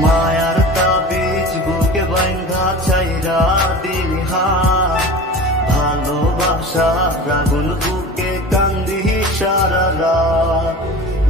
মায়ার তাবিজ বুকে বাইন্ধা চাইরা দিলহা ভালোবাসা রাগুল বুকে কান্দি সারা রাত।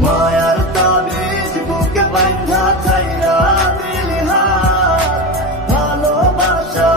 মায়ার তাবিজ বুকে বাইন্ধা চাইরা দিলহা ভালোবাসা